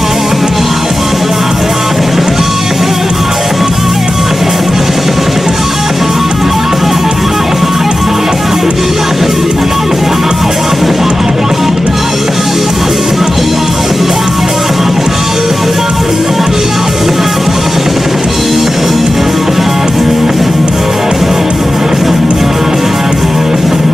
more.